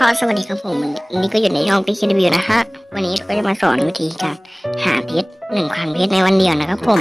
ก็สวัสดีครับผมวันนี้ก็อยู่ในช่องพิคิดวิวนะฮะวันนี้ก็จะมาสอนวิธีการหาเพชรหนึ่งพันเพชรในวันเดียวนะครับผม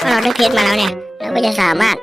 ถ้าเราได้เพชรมาแล้วเนี่ย เราก็จะสามารถ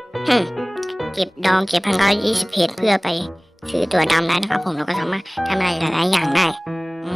เก็บดองเก็บพันเก้ายี่สิบเพชรเพื่อไปซื้อตัวดำได้นะครับผมเราก็สามารถทำอะไรหลายๆอย่างได้อื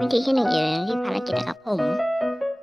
วิธีที่หนึ่งอยู่ในที่ภารกิจนะครับผม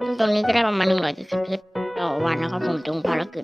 ซึ่งตรงนี้ก็ได้ประมาณหนึ่งร้อยเจ็ดสิบเพชรต่อวันนะครับผมตรงภารกิจ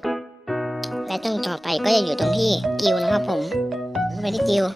และตรงต่อไปก็จะอยู่ตรงที่กิลด์นะครับผม ไปที่กิลด์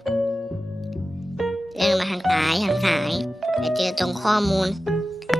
เรื่องมาทางซ้ายทางซ้ายไปเจอตรงข้อมูล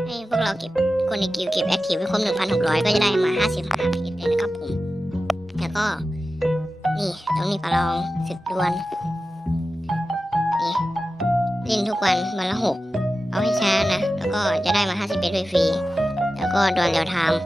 ให้พวกเราเก็บคนในกิวเก็บแอคทีฟไว้ครบ1,600 ก็จะได้มา55เพชรเลยนะครับผม แล้วก็ นี่ตรงนี้ประลองศึกดวลนี่เล่นทุกวันวันละหกเอาให้ช้านะ แล้วก็จะได้มา50เพชรฟรี แล้วก็ดวลเร็วไทม์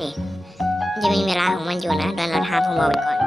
นี่จะมีเวลาของมันอยู่นะดวลเร็วไทม์ผมบอกไว้ก่อน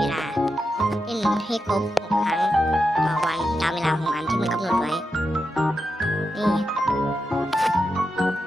เวลา เล่นให้ครบหครั้งต่อวันตามเวลาของมันที่มันกำหนดไว้ นี่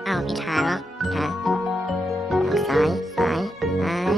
เอาพิธาแล้วพิธาทางซ้ายซ้ายซ้าย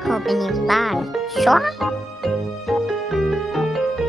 เข้าไปในบ้านช็อ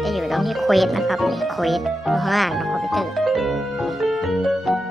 จะอยู่ตรงที่เควสนะครับนี่เควสอยู่ข้างล่างของคอมพิวเตอร์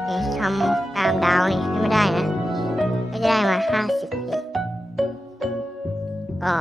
นี่ทำตามดาวนี่ให้ไม่ได้นะ ก็จะได้มาห้าสิบเอ็ดก็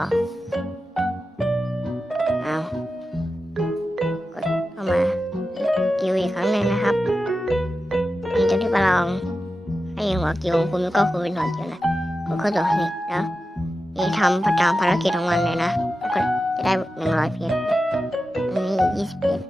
นที่ประลองให้หัวกิวคุณก็คือเป็นหัวกิวนะคุณก็ตัวนี่แล้วนี่ทำประจำภารกิจของมันเลยนะแล้วก็จะได้หนึ่งร้อยเพชรอันนี้ยี่สิบเพชร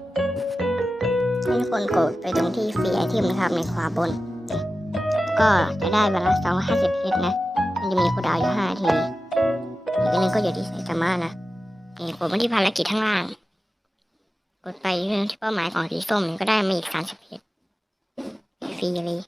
ให้ทุกคนกดไปตรงที่ฟรีไอเทมนะครับในขวาบน ก็จะได้เวลาสองห้าสิบเพชรนะมันจะมีคูดาวอยู่ห้าทีอีกอันนึงก็อยู่ที่ไซตามะนะนี่กดมาที่ภารกิจข้างล่าง กดไปที่เป้าหมายของสีส้มก็ได้มาอีกสามสิบเพชร ฟรีเลย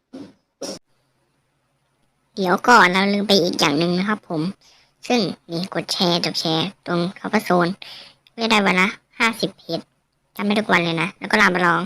เดี๋ยวก่อนเราลืมไปอีกอย่างหนึ่งนะครับผม ซึ่งนี่กดแชร์จบแชร์ ตรงคัพเปอร์โซนก็ได้วันละห้าสิบเพชรทำได้ทุกวันเลยนะ แล้วก็ลามไปลอง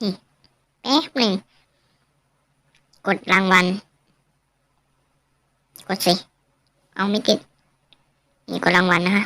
นี่แป๊บหนึ่ง กดรางวัล กดสิ เอาไม่ติด นี่กดรางวัลนะคะ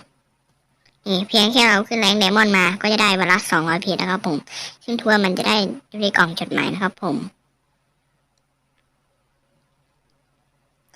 นี่เพียงแค่เราขึ้นแรงไดมอนด์มาก็จะได้วันละสองร้อยเพชรนะครับผมซึ่งทัวร์มันจะได้อยู่ในกล่องจดหมายนะครับผม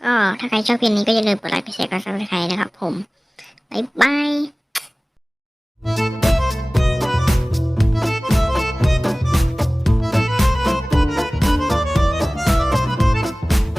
ก็ถ้าใครชอบเพลงนี้ก็อย่าลืมกดไลค์กดแชร์กดซับสไครต์นะครับผม บ๊ายบาย